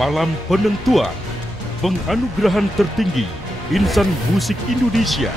Malam penentuan penganugerahan tertinggi insan musik Indonesia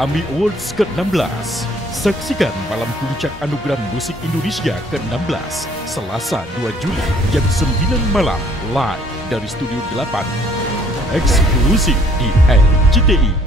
AMI Awards ke-16. Saksikan malam puncak anugerah musik Indonesia ke-16 Selasa 2 Juli jam 9 malam live dari Studio 8 eksklusif di LGTI.